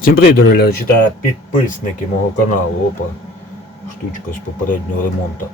Всім привіт, дорогі глядачі підписники мого каналу. Опа, штучка з попереднього ремонту.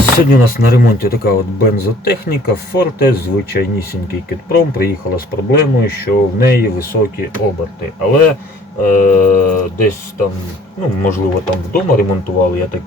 Сьогодні у нас на ремонті така от бензотехніка Forte, звичайнісінький кітпром, приїхала з проблемою, що в неї високі оберти. Але е, десь там, ну можливо там вдома ремонтували, я так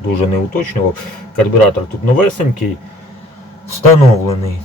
дуже не уточнював. Карбюратор тут новесенький, встановлений.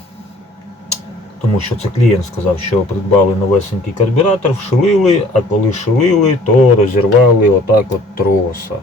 Тому що це клієнт сказав, що придбали новесенький карбюратор, вшилили, а коли шилили, то розірвали отак от троса.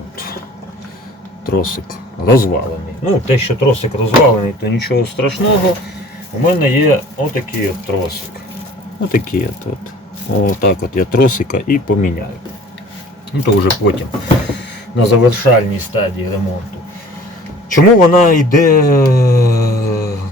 От. Тросик розвалений. Ну, те, що тросик розвалений, то нічого страшного. У мене є отакий от тросик. Отакий от. от. Отак от я тросика і поміняю. Ну, то вже потім на завершальній стадії ремонту. Чому вона йде,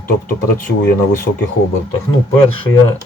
тобто працює на високих обертах? Ну, перше, я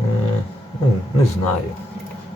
е, ну, не знаю.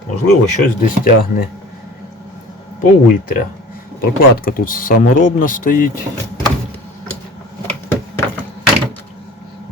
Можливо, щось десь тягне повітря. Прокладка тут саморобна стоїть.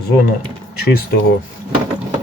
Зона чистого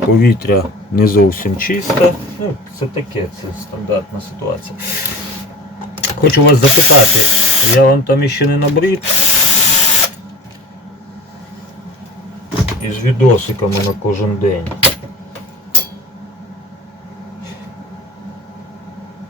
повітря не зовсім чиста. Ну, це таке, це стандартна ситуація. Хочу вас запитати, я вам там іще не набрид. Відосиками на кожен день.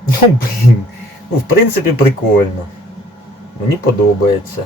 Ну, блін. Ну, в принципі, прикольно. Мені подобається.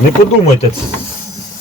Не подумайте,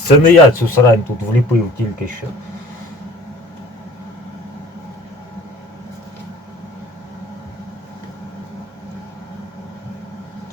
це, не я цю срань тут вліпив тільки що.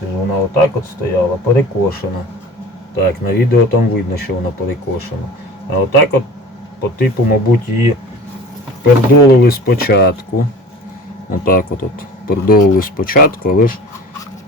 Це ж отак от стояла, перекошена. Так, на відео там видно, що вона перекошена. А отак от по типу, мабуть, її пердолили спочатку. Отак от, от пердолили спочатку, але ж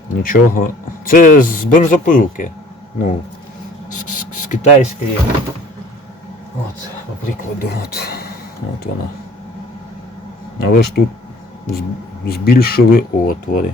нічого. Це з бензопилки. Ну, з, з, з китайської. От, по прикладу, от. От вона. Але ж тут збільшили отвори.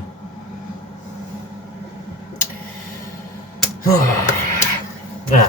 А,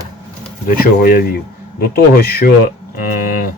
до чого я вів? До того, що е,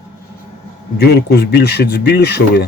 дюрку збільшить збільшили.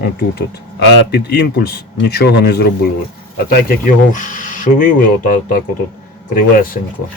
Отут от. А під імпульс нічого не зробили. А так як його вшивили, отак так от, от кривесенько.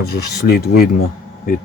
От же ж слід видно від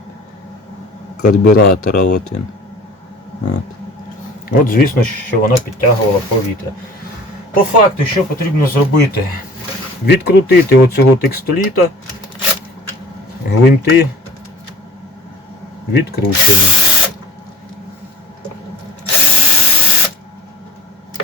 карбюратора. От він. От. От звісно, що вона підтягувала повітря. По факту, що потрібно зробити? Відкрутити оцього текстоліта, гвинти відкручені.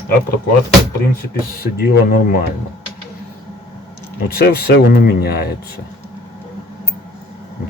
А прокладка, в принципі, сиділа нормально. Оце все воно міняється.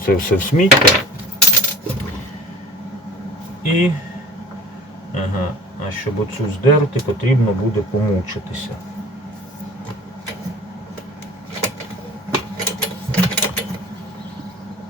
Це все в сміття. І. Ага. А щоб оцю здерти, потрібно буде помучитися.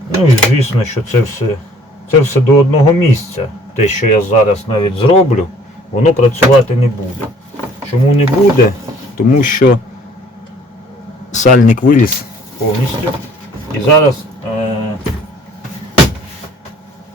Ну і звісно, що це все, це все до одного місця. Те, що я зараз навіть зроблю, воно працювати не буде. Чому не буде? Тому що сальник виліз повністю. І зараз е-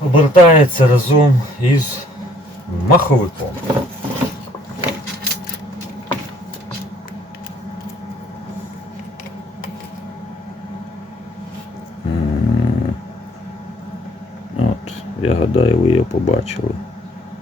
обертається разом із маховиком. М. От, я гадаю, ви його побачили.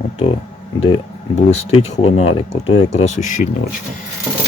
Ото, де блистить хвонарик, ото якраз ущільнювач.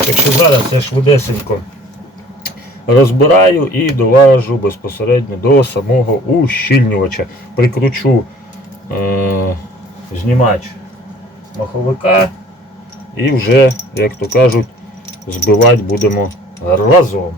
Так що зараз я швидесенько розбираю і доважу безпосередньо до самого ущільнювача. Прикручу е- знімач маховика і вже, як то кажуть, збивати будемо разом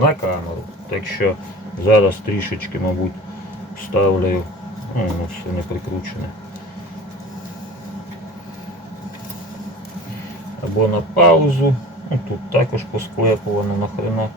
на камеру. Так що зараз трішечки, мабуть, ставлю, ну, воно все не прикручене. Або на паузу. Ну, тут також посклепувано нахрена.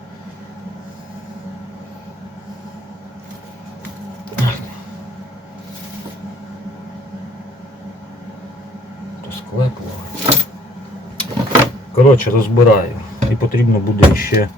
То. Коротше, розбираю. І потрібно буде ще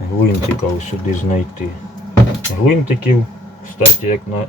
гвинтика сюди знайти. Гвинтиків, кстати, як на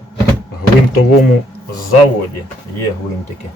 гвинтовому заводі є гвинтики.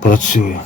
Працює.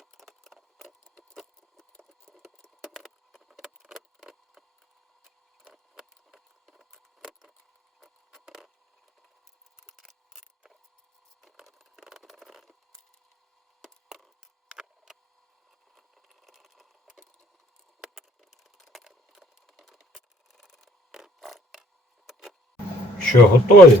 Що, готові?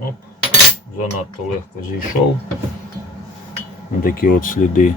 Оп, занадто легко зійшов. Такі от сліди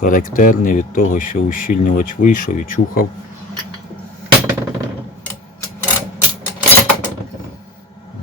характерні від того, що ущільнювач вийшов і чухав.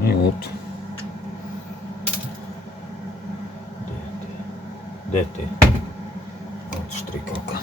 І от. Де ти? Де ти? От штрикалка.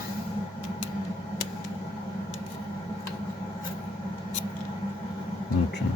Ну чому?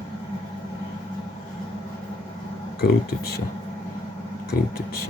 Крутиться. Крутиться.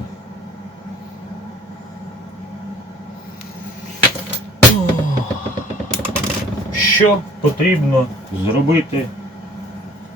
Що потрібно зробити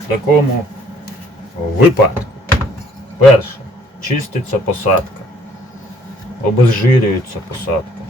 в такому випадку? Перше, чиститься посадка, обезжирюється посадка.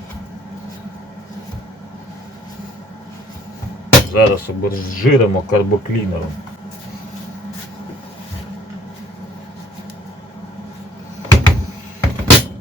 Зараз обезжиримо карбоклінером.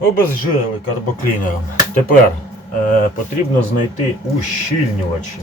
Обезжирили карбоклінером. Тепер е, потрібно знайти ущільнювачі.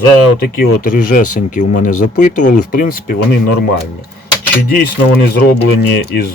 За такі от рижесенькі у мене запитували, в принципі, вони нормальні. Чи дійсно вони зроблені із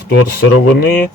вторсировини,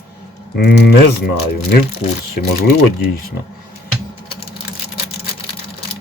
не знаю, не в курсі, можливо, дійсно.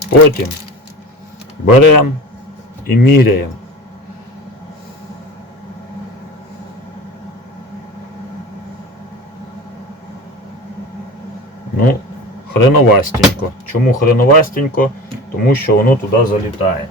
Потім беремо і міряємо. Ну, хреновастенько. Чому хреновастенько? Тому що воно туди залітає.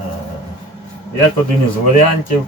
Е, Як один із варіантів,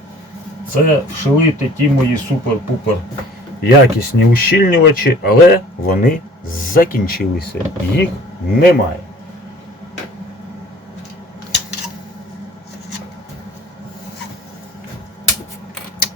це вшилити ті мої супер-пупер якісні ущільнювачі, але вони закінчилися. Їх немає.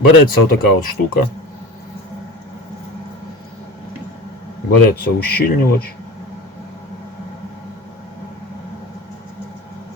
Береться отака от штука. Береться ущільнювач.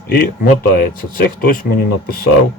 І мотається. Це хтось мені написав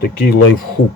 такий лайфхук.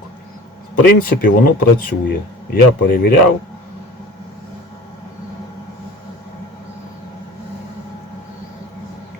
В принципі, воно працює. Я перевіряв.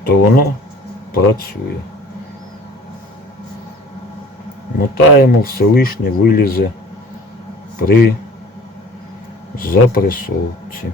То воно працює. Мотаємо, все лишнє вилізе при запресовці.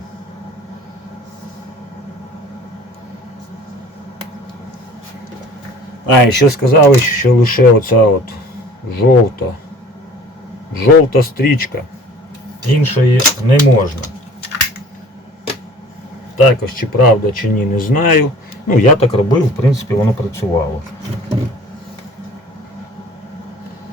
А, і ще сказали, що лише оця от жовта, жовта стрічка. Іншої не можна. Також чи правда, чи ні, не знаю. Ну, я так робив, в принципі, воно працювало.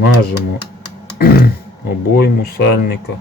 Мажемо обойму сальника.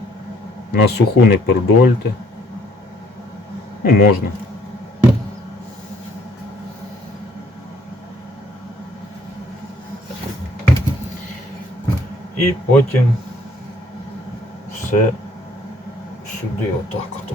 На суху не пердольте. Ну, можна. І потім все сюди отак от.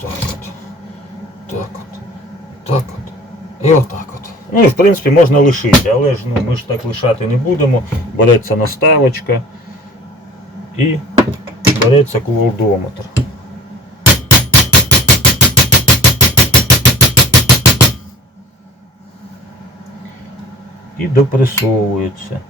Так от. Так от. Так от. І отак от. Ну і в принципі можна лишити, але ж ну, ми ж так лишати не будемо. Береться наставочка і береться кувалдометр. І допресовується.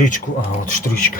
Штричку. А, от штричка.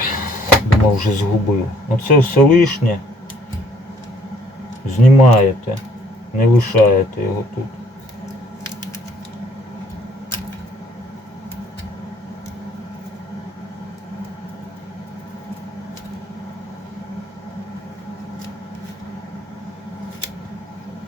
Думав, вже згубив. Оце все лишнє. Знімаєте. Не лишаєте його тут.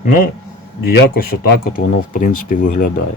Ну, якось отак от воно в принципі виглядає.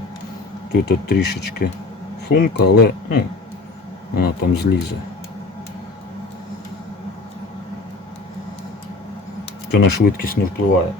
Тут от трішечки фумка, але ну, вона там злізе. То на швидкість не впливає.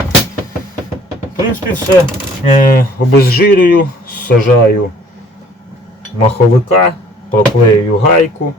В принципі, все. Е, обезжирюю, сажаю маховика, проклеюю гайку,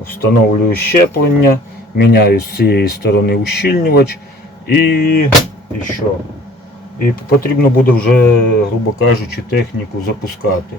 встановлюю щеплення, міняю з цієї сторони ущільнювач і, і що? І потрібно буде вже, грубо кажучи, техніку запускати.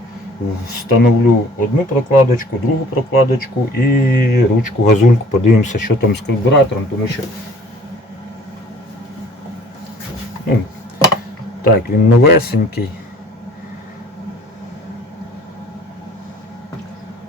Встановлю одну прокладочку, другу прокладочку і ручку газульку, подивимося, що там з карбюратором, тому що ну, так, він новесенький.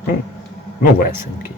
Ну, новесенький.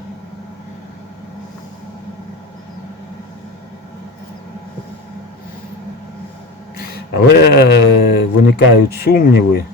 Але е, виникають сумніви,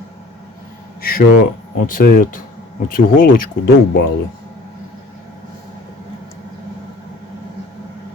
що оцей от, оцю голочку довбали.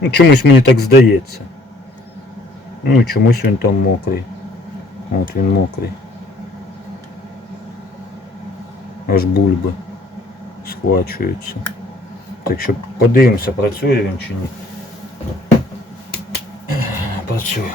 Ну, чомусь мені так здається. Ну, чомусь він там мокрий. От він мокрий. Аж бульби схвачуються. Так що подивимося, працює він чи ні. Працює.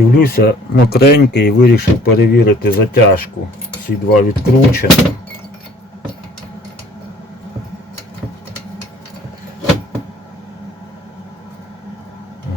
Дивлюся мокренький вирішив перевірити затяжку. Ці два відкручені.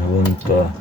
Гвинта.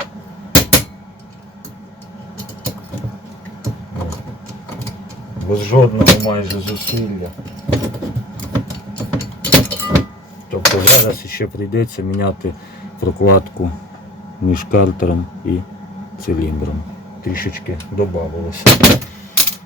Без жодного майже зусилля. Тобто зараз ще прийдеться міняти прокладку між картером і циліндром. Трішечки додавалося.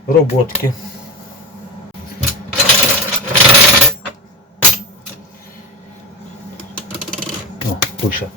Роботки. О, пише.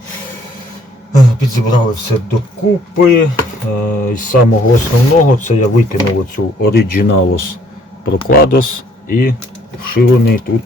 Е, Підзібрали все докупи. Е, Із самого основного це я викинув оцю Originalos Proclados і вширений тут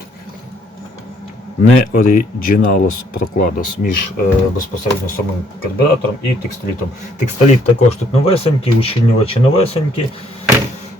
не Originalos Proclados між е, безпосередньо самим карбюратором і текстолітом. Текстоліт також тут новесенький, ущільнювачі новесенькі.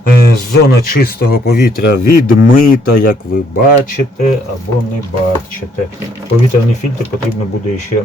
Е, Зона чистого повітря відмита, як ви бачите або не бачите. Повітряний фільтр потрібно буде ще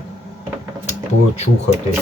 почухати,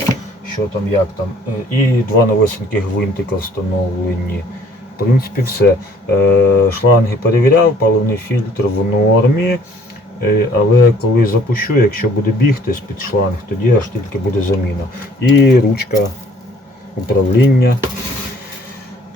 що там, як там. Е, І два новесеньких гвинтика встановлені. В принципі, все. Е, Шланги перевіряв, паливний фільтр в нормі. Е, Але коли запущу, якщо буде бігти з-під шланг, тоді аж тільки буде заміна. І ручка управління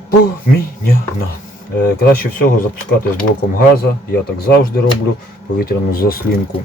поміняна. Е, Краще всього запускати з блоком газа. Я так завжди роблю. Повітряну заслінку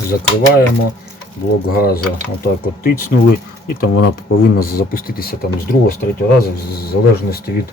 закриваємо. Блок газу отак от тицнули, і там вона повинна запуститися там з другого, з третього разу, в залежності від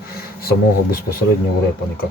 самого безпосереднього репаника.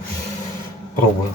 Пробуємо.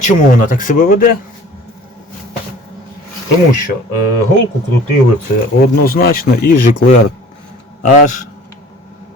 Чому вона так себе веде? Тому що е, голку крутили це однозначно і жиклер аж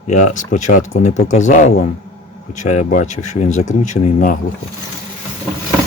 я спочатку не показав вам, хоча я бачив, що він закручений наглухо.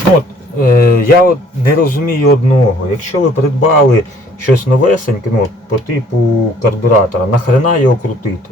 От, е, я от не розумію одного. Якщо ви придбали щось новесеньке, ну, по типу карбюратора, нахрена його крутити?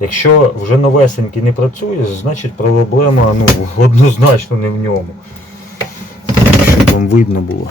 Якщо вже новесенький не працює, значить проблема ну, однозначно не в ньому вам видно було.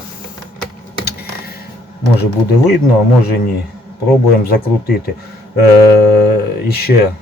Може буде видно, а може ні. Пробуємо закрутити. Е, і ще е,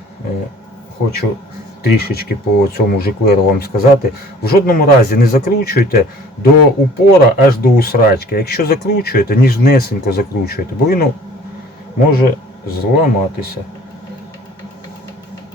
хочу трішечки по цьому жиклеру вам сказати. В жодному разі не закручуйте до упора аж до усрачки. Якщо закручуєте, ніжнесенько закручуєте, бо він може зламатися.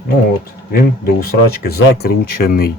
Ну от, він до усрачки закручений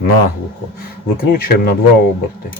наглухо. Викручуємо на два оберти.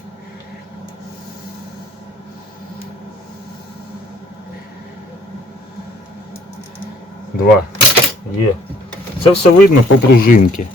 Два. Є. Це все видно по пружинці.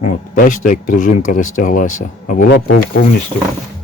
От, бачите, як пружинка розтяглася, а була повністю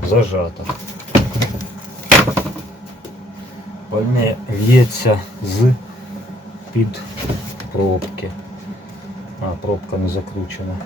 зажата. Пальне лється з під пробки. А, пробка не закручена.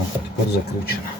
О, тепер закручена.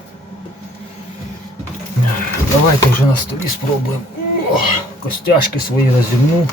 Давайте вже на столі спробуємо. О, костяшки свої розімну.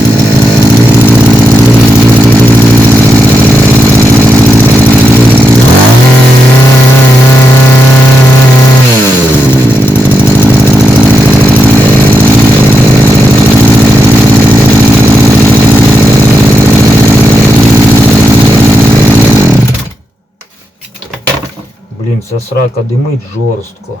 Блін, ця срака димить жорстко.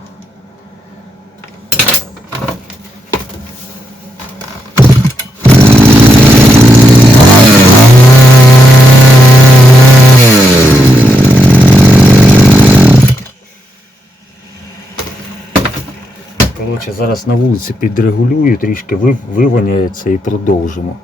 Коротше, зараз на вулиці підрегулюю, трішки ви- вивоняється і продовжимо.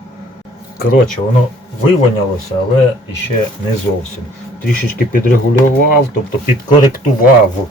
Коротше, воно вивонялося, але ще не зовсім. Трішечки підрегулював, тобто підкоректував.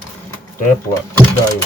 Тепло, кидаю.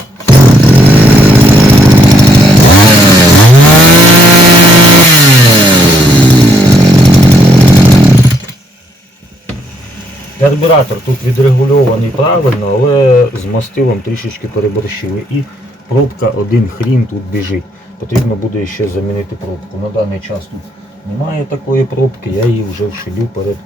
Карбюратор тут відрегульований правильно, але з мастилом трішечки переборщили. І пробка один хрін тут біжить. Потрібно буде ще замінити пробку. На даний час тут немає такої пробки, я її вже вшилю перед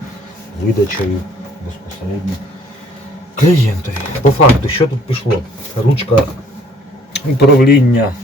видачею безпосередньо клієнтові. По факту, що тут пішло? Ручка управління,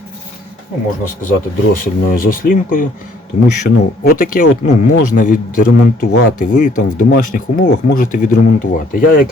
ну, можна сказати, дросельною заслінкою. Тому що ну, отаке от, ну, можна відремонтувати. Ви там в домашніх умовах можете відремонтувати. Я, як,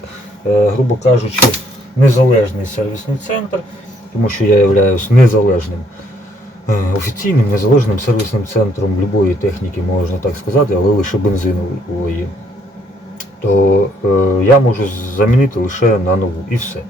е, грубо кажучи, незалежний сервісний центр, тому що я являюсь незалежним е, офіційним незалежним сервісним центром любої техніки, можна так сказати, але лише бензинової, то е, я можу замінити лише на нову і все.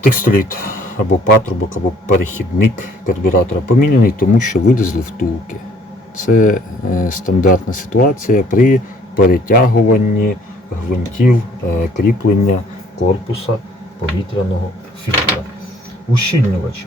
Текстоліт або патрубок, або перехідник карбюратора поміняний, тому що вилізли втулки. Це е, стандартна ситуація при перетягуванні гвинтів е, кріплення корпуса повітряного фільтра. Ущільнювачі.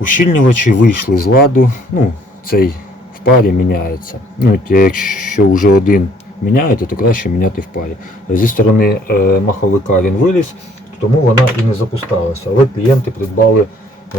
Ущільнювачі вийшли з ладу. Ну, цей в парі міняється. Ну, якщо вже один міняєте, то краще міняти в парі. Зі сторони е, маховика він виліз, тому вона і не запускалася. Але клієнти придбали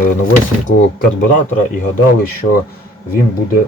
е, новесенького карбюратора і гадали, що він буде,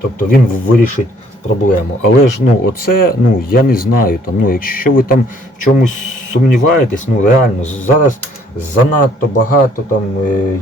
тобто він вирішить проблему. Але ж ну, оце, ну я не знаю. Там, ну, якщо ви там в чомусь сумніваєтесь, ну реально зараз занадто багато там е,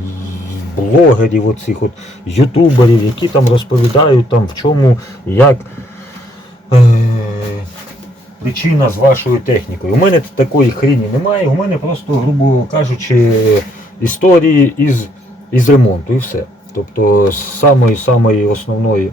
блогерів, оцих от ютуберів, які там розповідають там в чому, як. Е, Причина з вашою технікою. У мене такої хріні немає, у мене просто, грубо кажучи, історії із, із ремонту і все. Тобто з самої самої основної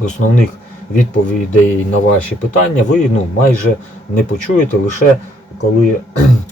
основних відповідей на ваші питання ви ну, майже не почуєте лише коли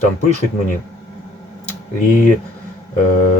там пишуть мені і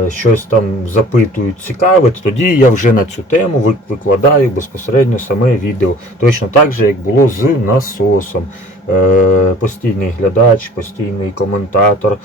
щось там запитують цікаве, тоді я вже на цю тему викладаю безпосередньо саме відео. Точно так же, як було з насосом. Е, постійний глядач, постійний коментатор,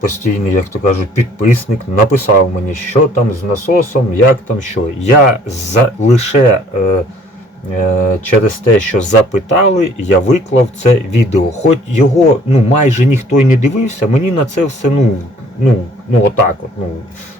постійний, як то кажуть, підписник написав мені, що там з насосом, як там що. Я за, лише е, е, через те, що запитали, я виклав це відео. Хоч його ну, майже ніхто й не дивився, мені на це все ну, ну, ну отак от, ну,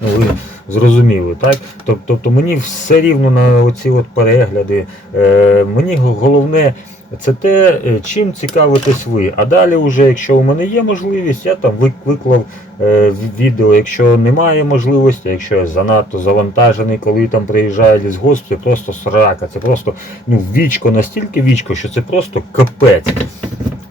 ну ви зрозуміли, так? Тоб- Тобто мені все рівно на оці от перегляди. Е, мені головне це те, е, чим цікавитесь ви. А далі, вже, якщо у мене є можливість, я там виклав е, відео. Якщо немає можливості, якщо я занадто завантажений, коли там приїжджає лісгосп, це просто срака, це просто ну, вічко, настільки вічко, що це просто капець.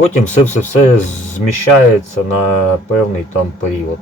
Потім все-все-все зміщається на певний там період.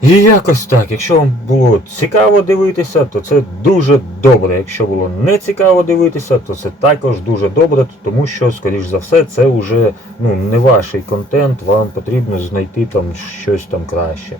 І якось так, якщо вам було цікаво дивитися, то це дуже добре. Якщо було не цікаво дивитися, то це також дуже добре, тому що, скоріш за все, це вже ну, не ваш контент, вам потрібно знайти там щось там краще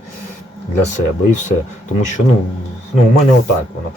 для себе і все. Тому що ну, ну, у мене отак воно.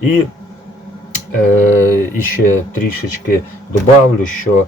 І, е, і ще трішечки добавлю, що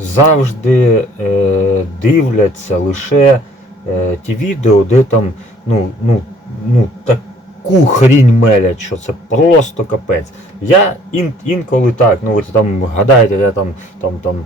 завжди е, дивляться лише е, ті відео, де там ну, ну, ну, таку хрінь мелять, що це просто капець. Я ін, інколи так, ну ви там гадаєте, я там, там, там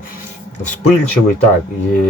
вспильчивий, так,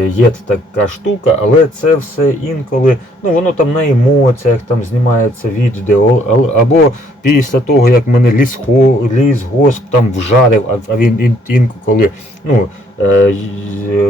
є, така штука, але це все інколи, ну воно там на емоціях там знімається відео, або після того, як мене лісхо, лісгосп там вжарив, а, а він інколи, ну, е,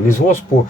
лісгоспу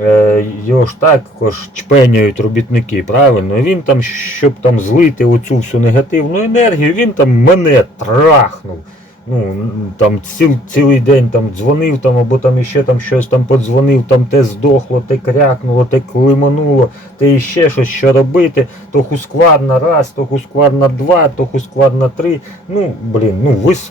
е, його ж також чпеняють робітники, правильно? Він там, щоб там злити оцю всю негативну енергію, він там мене трахнув. Ну, там ціл, цілий день там дзвонив там, або там іще там щось там подзвонив, там те здохло, те крякнуло, те климануло, те іще щось що робити, то хускварна раз, то хускварна два, то хускварна три. Ну, блін, ну вис,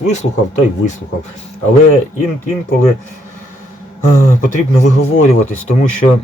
вислухав, та й вислухав. Але ін, інколи е, потрібно виговорюватись, тому що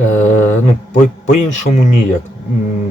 е, ну, по- по-іншому ніяк.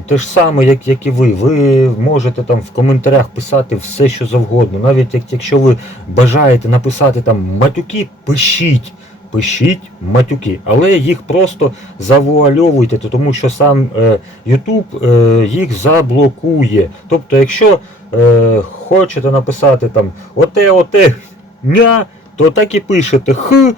Те ж саме, як, як і ви. Ви можете там в коментарях писати все, що завгодно. Навіть як, якщо ви бажаєте написати там матюки, пишіть. Пишіть матюки, але їх просто завуальовуйте, тому що сам е, YouTube е, їх заблокує. Тобто, якщо е, хочете написати там оте, оте, ня, то так і пишете х,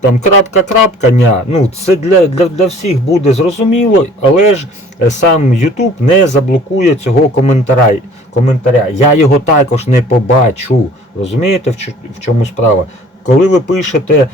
там крапка, крапка, ня. Ну, це для, для, для всіх буде зрозуміло, але ж е, сам YouTube не заблокує цього коментаря. коментаря. Я його також не побачу. Розумієте, в чому справа? Коли ви пишете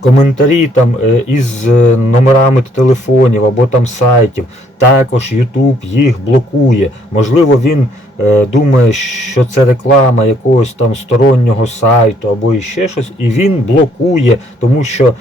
коментарі там е, із е, номерами телефонів або там сайтів, також YouTube їх блокує. Можливо, він е, думає, що це реклама якогось там стороннього сайту або іще щось, і він блокує, тому що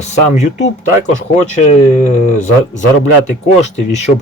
сам YouTube також хоче за- заробляти коштів і щоб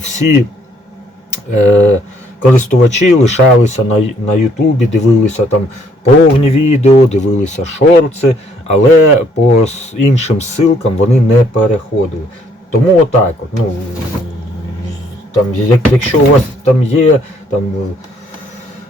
всі. Користувачі лишалися на Ютубі, дивилися там повні відео, дивилися шорти, але по іншим ссылкам вони не переходили. Тому отак от, ну, там, якщо у вас там є там, е,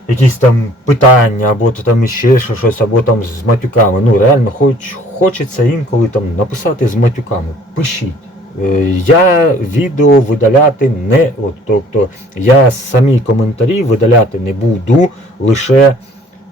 якісь там питання, або то там іще щось, або там з матюками, ну реально хоч, хочеться інколи там написати з матюками. Пишіть. Е, Я відео видаляти не, от, тобто я самі коментарі видаляти не буду, лише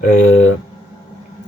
е,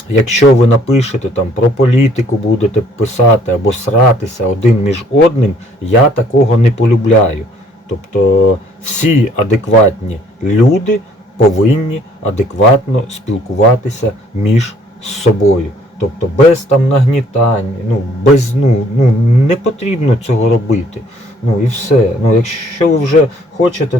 якщо ви напишете там про політику, будете писати або сратися один між одним, я такого не полюбляю. Тобто всі адекватні люди повинні адекватно спілкуватися між собою. Тобто без там нагнітань, ну без ну, ну не потрібно цього робити. Ну і все. Ну, якщо ви вже хочете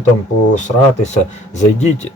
там посратися, зайдіть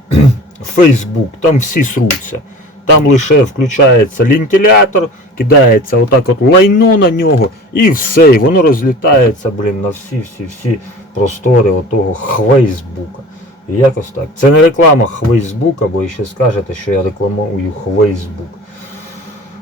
Facebook, там всі сруться. Там лише включається лінтилятор, кидається отак от лайно на нього, і все, і воно розлітається, блін, на всі-всі-всі простори отого Хвейсбука. І якось так. Це не реклама Хвейсбука, бо ще скажете, що я рекламую Хвейсбук.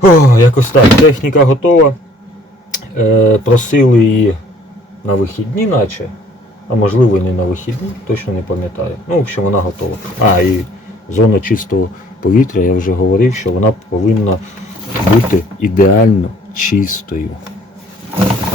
О, якось так. Техніка готова. Е, просили її на вихідні, наче. А можливо і не на вихідні, точно не пам'ятаю. Ну, в общем, вона готова. А, і зона чистого повітря, я вже говорив, що вона повинна бути ідеально чистою.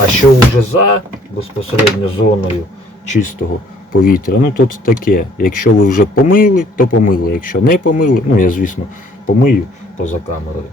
А що вже за безпосередньо зоною чистого повітря, ну тут таке. Якщо ви вже помили, то помили. Якщо не помили, ну я звісно помию поза камерою.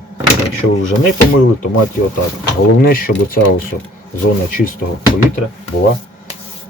Якщо ви вже не помили, то мать його так. Головне, щоб оця ось зона чистого повітря була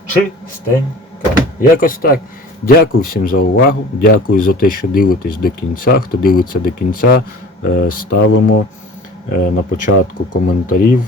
чистенька. Якось так. Дякую всім за увагу. Дякую за те, що дивитесь до кінця. Хто дивиться до кінця, е, ставимо е, на початку коментарів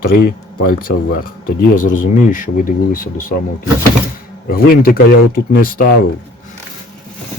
три пальця вверх. Тоді я зрозумію, що ви дивилися до самого кінця. Гвинтика я отут не ставив.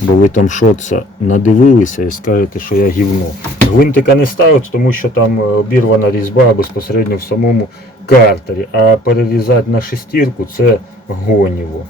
бо ви там шотса надивилися і скажете, що я гівно. Гвинтика не ставить, тому що там е, обірвана різьба безпосередньо в самому картері, а перерізати на шестірку це гоніво.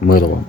Мир вам.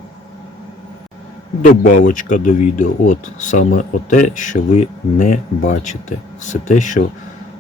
Добавочка до відео. От саме те, що ви не бачите. Все те, що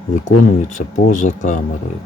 виконується поза камерою.